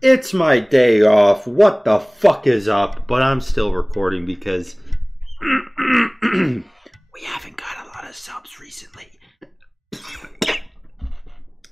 It's my day off. What the fuck is up? But I'm still recording because we haven't got a lot of subs recently.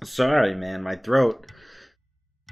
Sorry, man, my throat.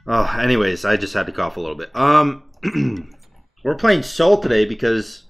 Oh, anyways, I just had to cough a little bit. Um, we're playing Sol today because,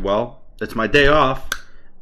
well, it's my day off,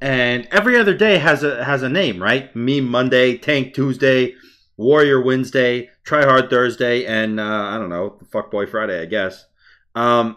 and every other day has a has a name, right? Me Monday, Tank Tuesday, Warrior Wednesday, Try Hard Thursday, and uh, I don't know, Fuckboy Friday, I guess. Um,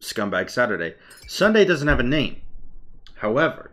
Scumbag Saturday. Sunday doesn't have a name. However,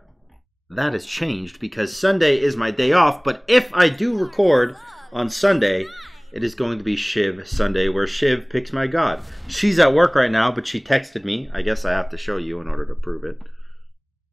that has changed because Sunday is my day off. But if I do record on Sunday, it is going to be Shiv Sunday, where Shiv picks my god. She's at work right now, but she texted me. I guess I have to show you in order to prove it.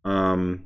Um,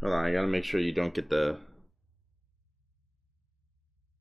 hold on, I gotta make sure you don't get the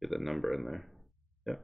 get the number in there. Yep.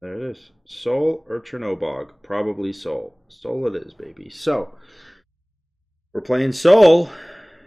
There it is. Sol or Chernobog? Probably Sol. Sol it is, baby. So, we're playing Sol.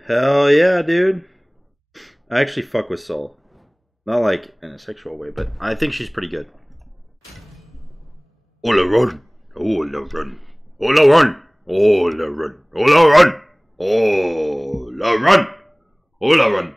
Hell yeah, dude. I actually fuck with Sol. Not like in a sexual way, but I think she's pretty good. Olorun. Ola run. Olorun. Ola run. Olorun. Olorun. Ola run.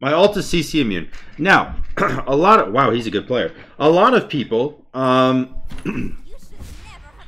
My alt is CC immune. Now, a lot of wow, he's a good player. A lot of people, um,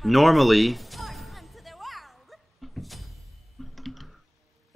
normally.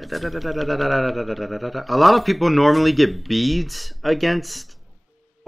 A lot of people normally get beads against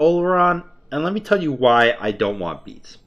Olorun, and let me tell you why I don't want beads.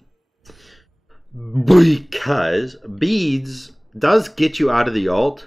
Because beads does get you out of the alt,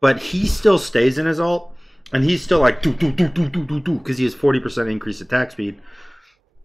but he still stays in his alt and he's still like do do do do do do do because he has forty percent increased attack speed,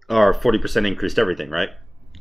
or forty percent increased everything, right?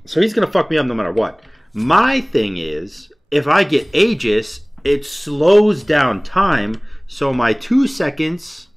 So he's gonna fuck me up no matter what. My thing is, if I get Aegis, it slows down time, so my two seconds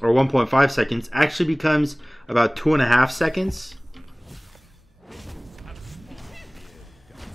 or one point five seconds actually becomes about two and a half seconds.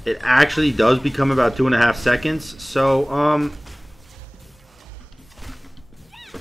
It actually does become about two and a half seconds. So, um,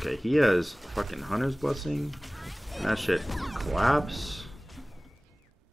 Okay, he has fucking Hunter's Blessing. That shit collapse.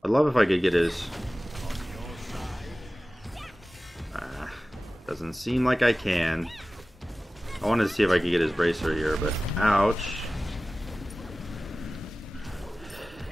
I'd love if I could get his... Ah, doesn't seem like I can. I wanted to see if I could get his Bracer here, but ouch.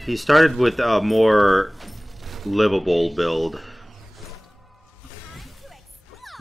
He started with a more livable build.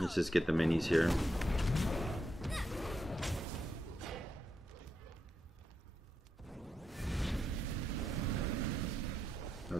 Let's just get the minis here.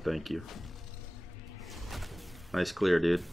Thank you. Nice clear, dude.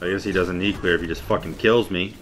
I guess he doesn't need clear if he just fucking kills me.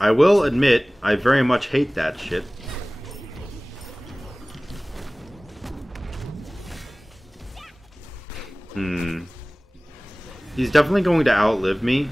I will admit, I very much hate that shit. Hmm. He's definitely going to outlive me.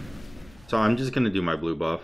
So I'm just going to do my blue buff.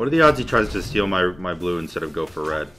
What are the odds he tries to steal my, my blue instead of go for red?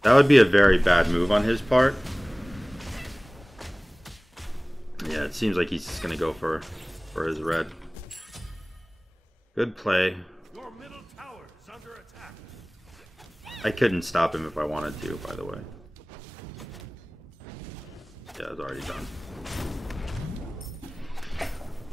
That would be a very bad move on his part. Yeah, it seems like he's just going to go for, for his red. Good play. I couldn't stop him if I wanted to, by the way. Yeah, it's already done.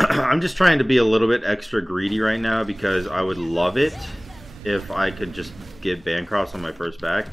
I'm just trying to be a little bit extra greedy right now because I would love it if I could just get Bancroft on my first back.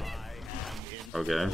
Okay.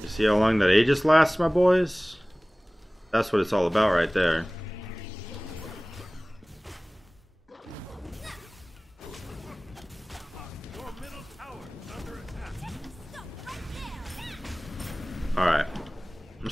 You see how long that Aegis lasts, my boys? That's what it's all about right there.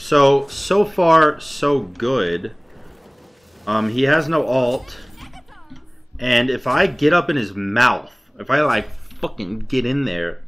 So, so far, so good. Um, he has no alt. And if I get up in his mouth, if I, like, fucking get in there,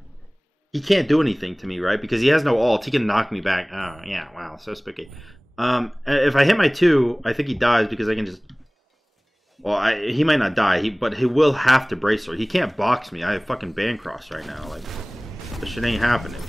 he can't do anything to me, right? Because he has no alt. He can knock me back. Oh, yeah, wow, so spooky. Um, if I hit my two, I think he dies because I can just... Well, I, he might not die, he, but he will have to bracer. He can't box me. I have fucking Bancroft right now. Like, this shit ain't happening.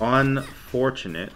Unfortunate.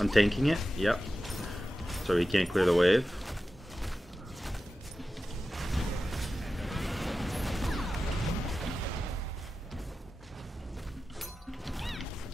I'm tanking it. Yep. So he can't clear the wave.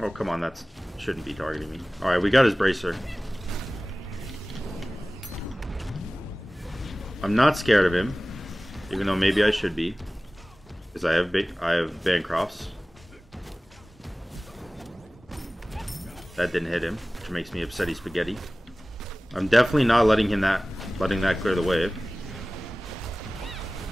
Oh, come on. That shouldn't be targeting me. Alright, we got his bracer. I'm not scared of him. Even though maybe I should be. Because I have big I have Bancrofts. That didn't hit him, which makes me upsetty spaghetti. I'm definitely not letting him that letting that clear the wave.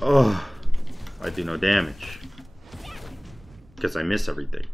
Oh I do no damage. Because I miss everything.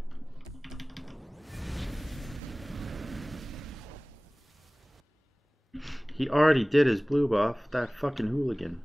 He already did his blue buff, that fucking hooligan.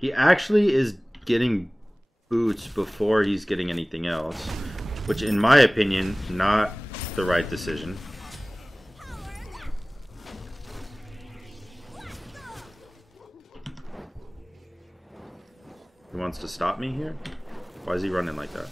He actually is getting boots before he's getting anything else. Which, in my opinion, not the right decision. He wants to stop me here? Why is he running like that?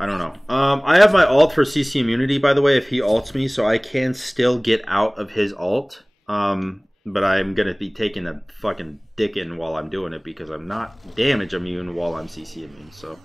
I don't know. Um, I have my alt for CC immunity, by the way, if he alts me, so I can still get out of his alt. Um, but I'm to be taking a fucking dick in while I'm doing it because I'm not damage immune while I'm CC immune, so...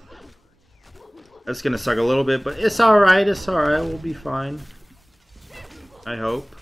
That's to suck a little bit, but it's alright, it's alright, we'll be fine. I hope.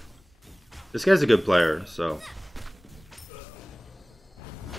This guy's a good player, so...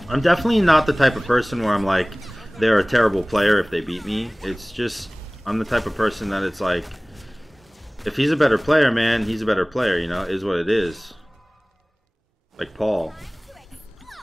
I'm definitely not the type of person where I'm like, they're a terrible player if they beat me. It's just I'm the type of person that it's like, if he's a better player, man, he's a better player, you know, is what it is. Like Paul.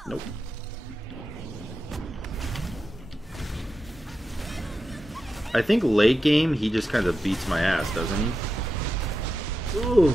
Nope. I think late game, he just kind of beats my ass, doesn't he? Ooh.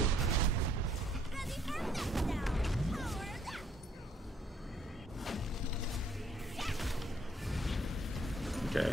Okay.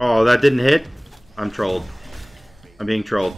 Oh, that didn't hit? I'm trolled. I'm being trolled.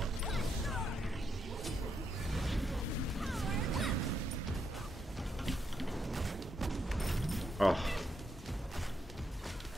Oh.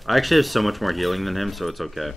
I actually have so much more healing than him, so it's okay.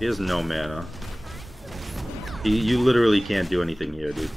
He has no mana. He, you literally can't do anything here, dude.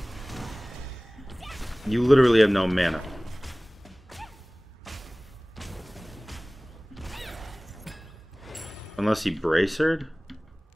You literally have no mana. Unless he bracered?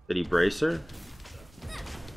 Did he bracer?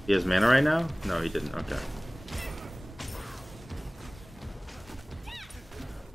He has mana right now? No, he didn't. Okay.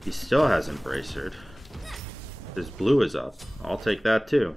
He still hasn't bracered. His blue is up. I'll take that too.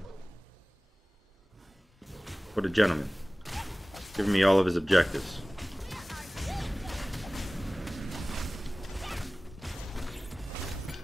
What a gentleman. Giving me all of his objectives.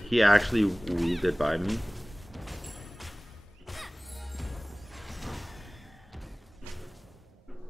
He actually weaved it by me.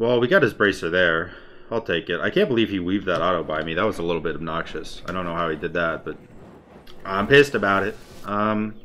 Well, we got his bracer there. I'll take it. I can't believe he weaved that auto by me. That was a little bit obnoxious. I don't know how he did that, but I'm pissed about it. Um,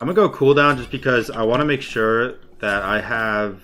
I'm going to go cooldown just because I want to make sure that I have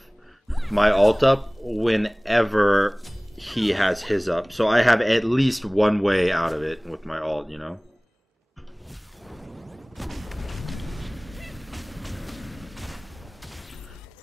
my alt up whenever he has his up. So I have at least one way out of it with my alt, you know?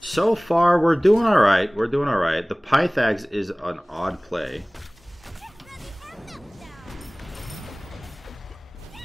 So far, we're doing alright. We're doing alright. The Pythags is an odd play.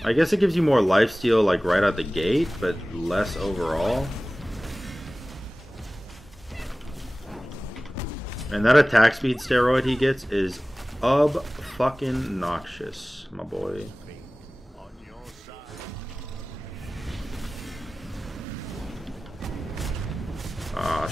I guess it gives you more lifesteal like right out the gate, but less overall. And that attack speed steroid he gets is ob fucking noxious, my boy.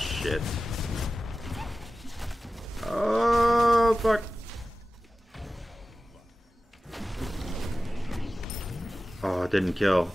Shit. Oh, fuck. Oh, it didn't kill.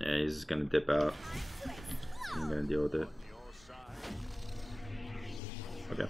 Yeah, he's gonna dip out. I'm gonna deal with it. Okay.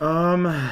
Um...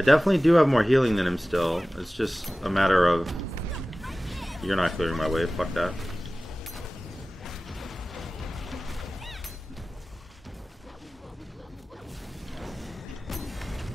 I definitely do have more healing than him still. It's just a matter of... You're not clearing my way, fuck that.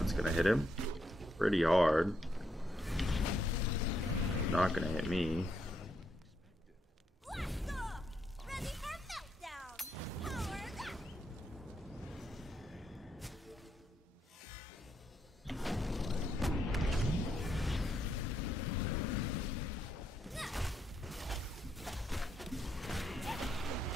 That's gonna hit him pretty hard. Not gonna hit me.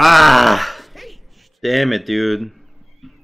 Ah! Damn it, dude.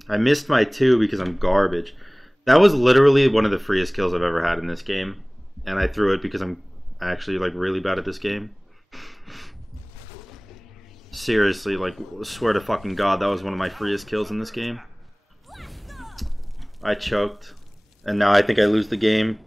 I missed my two because I'm garbage. That was literally one of the freest kills I've ever had in this game. And I threw it because I'm actually like really bad at this game. Seriously, like swear to fucking god that was one of my freest kills in this game. I choked. And now I think I lose the game.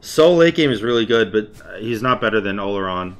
Sol late game is really good, but he's not better than Olorun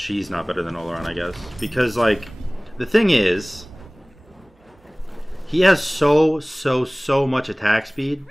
she's not better than Olorun, I guess. Because, like, the thing is, he has so, so, so much attack speed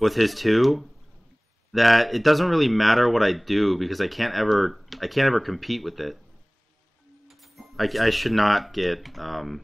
with his two that it doesn't really matter what I do because I can't ever, I can't ever compete with it. I, I should not get um,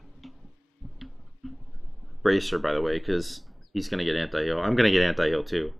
Bracer, by the way, because he's going to get anti-heal. I'm going to get anti-heal, too.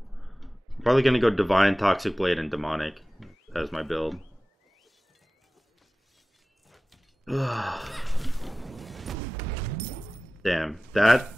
I'm probably going to go Divine, Toxic Blade, and Demonic as my build. Damn, that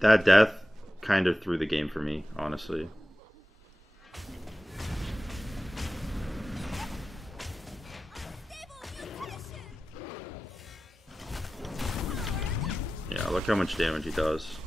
that death kind of threw the game for me, honestly. Yeah, look how much damage he does.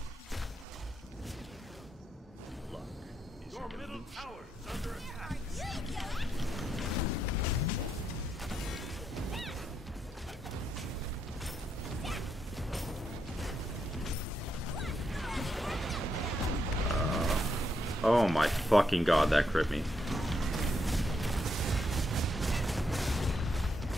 Fucking god, that crit me.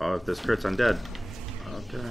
Oh, if this crit's, I'm dead. Okay.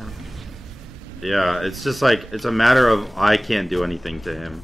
Yeah, it's just like, it's a matter of I can't do anything to him.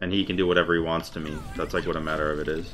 And he can do whatever he wants to me. That's like what a matter of it is.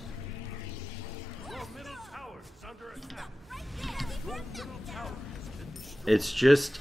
It's just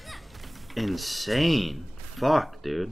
insane. Fuck, dude.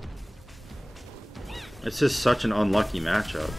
It's just such an unlucky matchup.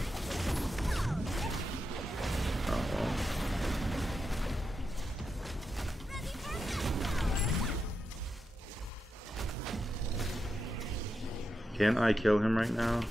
Oh. Can I kill him right now?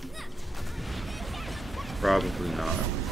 Probably not.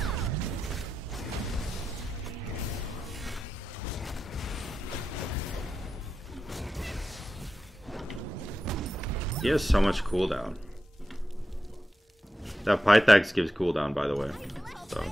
He has so much cooldown. That Pythags gives cooldown, by the way. So.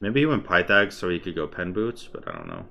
Maybe he went Pythags so he could go Pen Boots, but I don't know.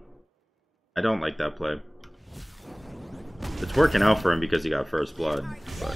I don't like that play. It's working out for him because he got First Blood, but...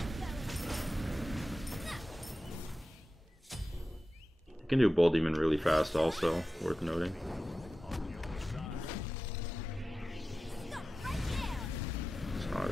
He can do Bull Demon really fast also, worth noting.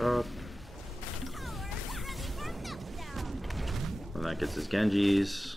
Up. And that gets his Genji's.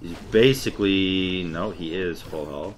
He's basically... No, he is full health.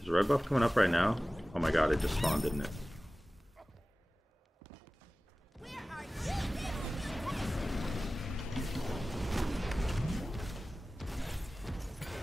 Is red buff coming up right now? Oh my god, it just spawned, didn't it?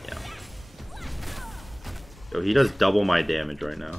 Yeah. Yo, he does double my damage right now.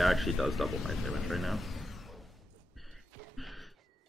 Actually does double my damage right now.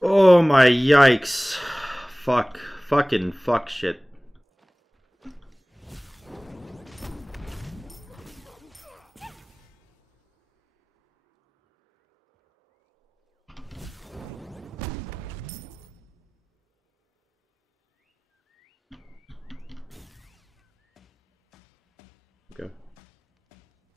Oh my yikes. Fuck. Fucking fuck shit.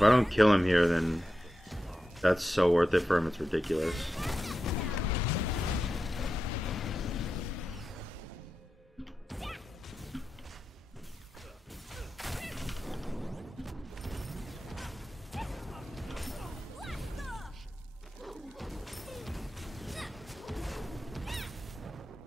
If I don't kill him here, then that's so worth it for him, it's ridiculous.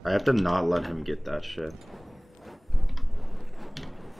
I have to not let him get that shit.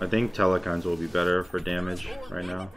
I think Telkhines will be better for damage right now.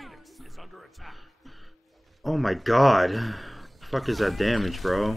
Oh my god. Fuck is that damage, bro?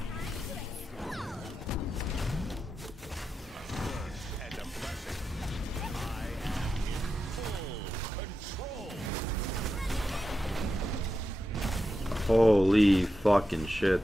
Holy fucking shit.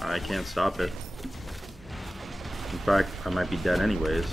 I can't stop it. Fact, I might be dead anyways.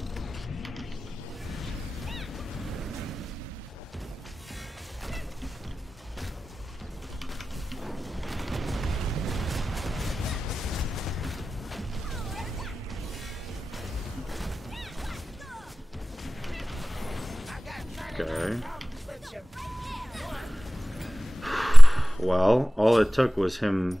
Well, all it took was him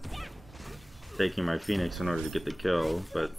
taking my Phoenix in order to get the kill, but...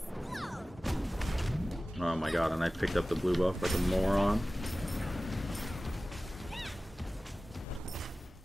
Oh my god, and I picked up the blue buff like a moron.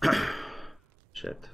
Shit.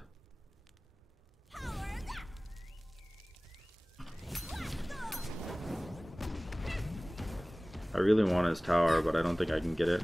I really want his tower, but I don't think I can get it.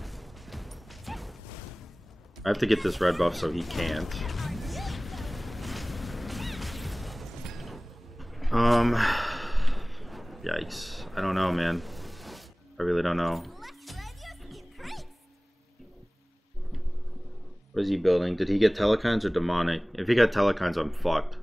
I have to get this red buff so he can't. Um, yikes. I don't know, man. I really don't know. What is he building? Did he get Telkhines or Demonic? If he got Telkhines, I'm fucked.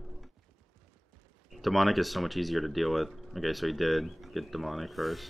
Demonic is so much easier to deal with. Okay, so he did get Demonic first.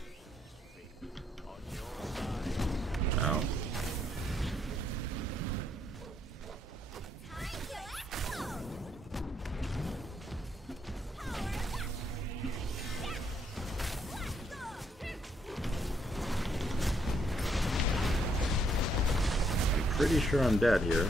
Pretty sure I'm dead here.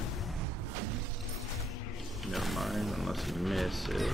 Never mind, unless he misses.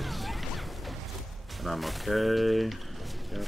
And I'm okay. Yep.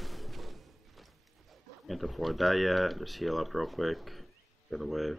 Can't afford that yet. Just heal up real quick. Get a wave.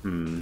Hmm.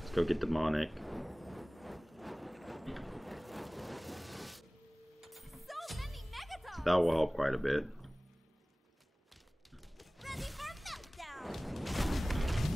Let's go get demonic. That will help quite a bit.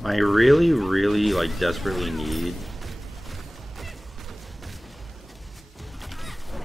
I really, really, like, desperately need...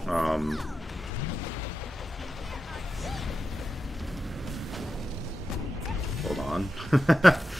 Um... Hold on.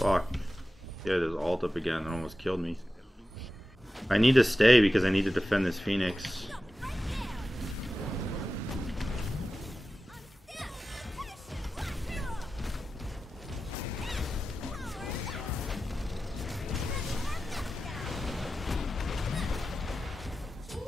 Fuck. Yeah, his alt up again. That almost killed me. I need to stay because I need to defend this Phoenix.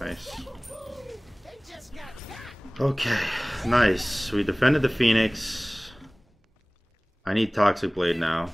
Nice. Okay, nice. We defended the Phoenix. I need Toxic Blade now.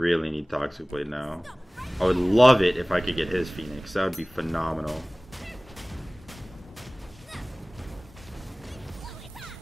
really need Toxic Blade now. I would love it if I could get his Phoenix. That would be phenomenal.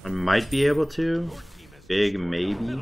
I might be able to. Big maybe.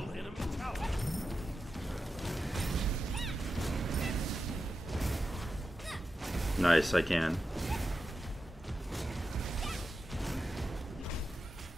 Nice, I can.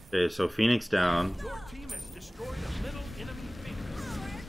Okay, so Phoenix down.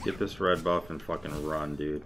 Get this red buff and fucking run, dude.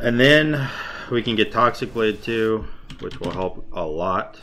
And then we can get Toxic Blade too, which will help a lot.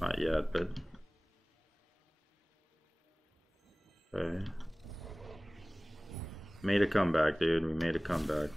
Not yet, but... Okay. Made a comeback, dude. We made a comeback.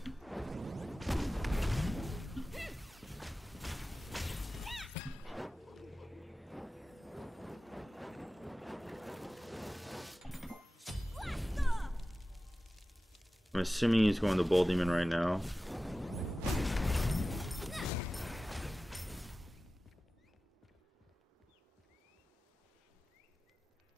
I'm assuming he's going to Bull Demon right now.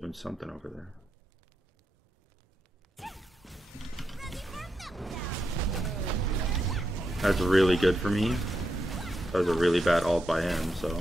Doing something over there. That's really good for me. That was a really bad ult by him, so...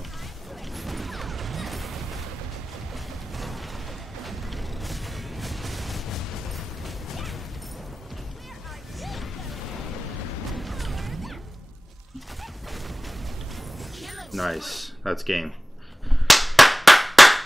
Nice. That's game.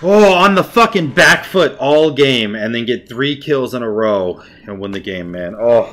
Oh, on the fucking back foot all game and then get three kills in a row and win the game, man. Oh.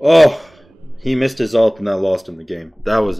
Oh. He missed his ult and that lost him the game. That was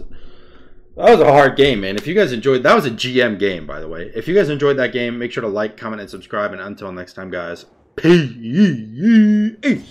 that was a hard game, man. If you guys enjoyed that was a GM game, by the way. If you guys enjoyed that game, make sure to like, comment, and subscribe. And until next time, guys, peace.